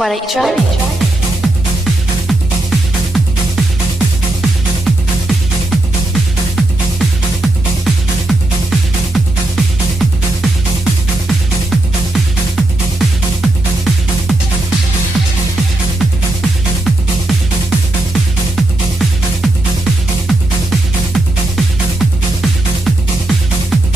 why don't you try me?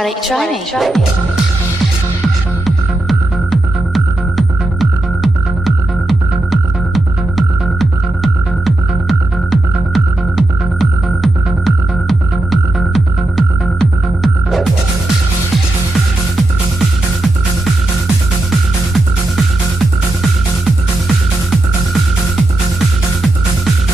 Aquatic Training.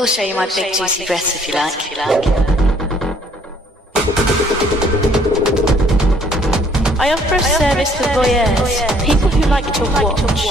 Don't you try me? show you my big juicy breasts if you like. If you like. I offer a service for voyeurs, people who like to watch.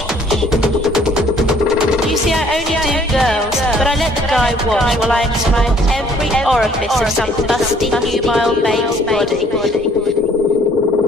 You see, I only do girls, but I let the guy watch while I explore every orifice of some busty, nubile babe's body.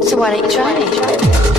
So why don't you try me?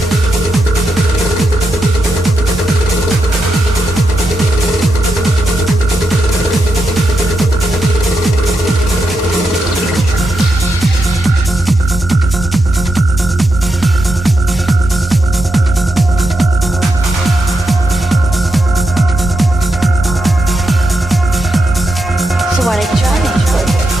what I try.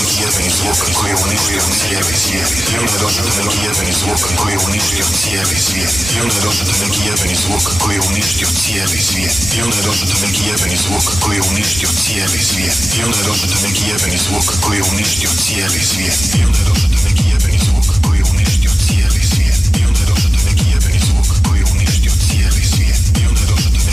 Киеве, злобен, кое-унижие в Киеве, Киеве. Темный должен на Киеве, злобен, кое-унижие в Киеве, Киеве. Темный должен на Киеве, злобен, кое-унижие в Киеве, Киеве. Темный должен на Киеве, злобен, кое-унижие в Киеве, Киеве. Темный должен на Киеве, злобен, кое-унижие в Киеве, Киеве. Темный должен на Киеве, злобен, кое-унижие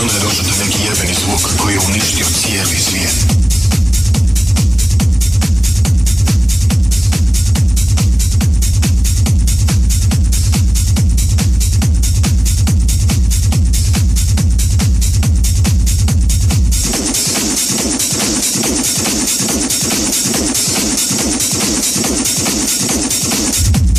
Pionierów w węgijewym i złok koją niszcie w cijeli zwien.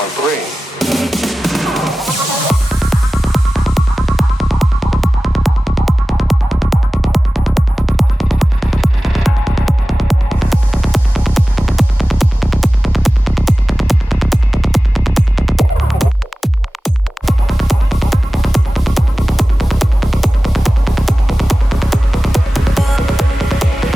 Our brain.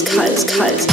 Kalt, it's kalt.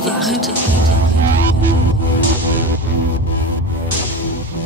Wacht.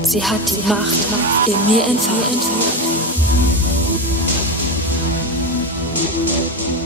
Sie hat die Macht in mir entfacht.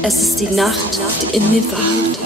Es ist die Nacht, die in mir wacht.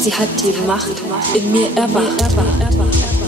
Sie hat die Macht in mir erwacht.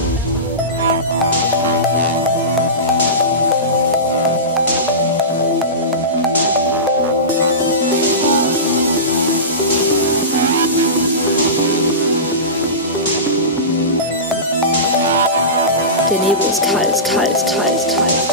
Ist kalt, kalt, kalt, kalt.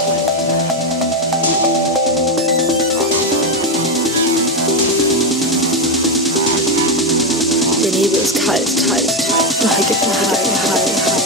Der Nebel ist kalt, kalt, kalt. Nein, nein, nein, nein. kalt, kalt.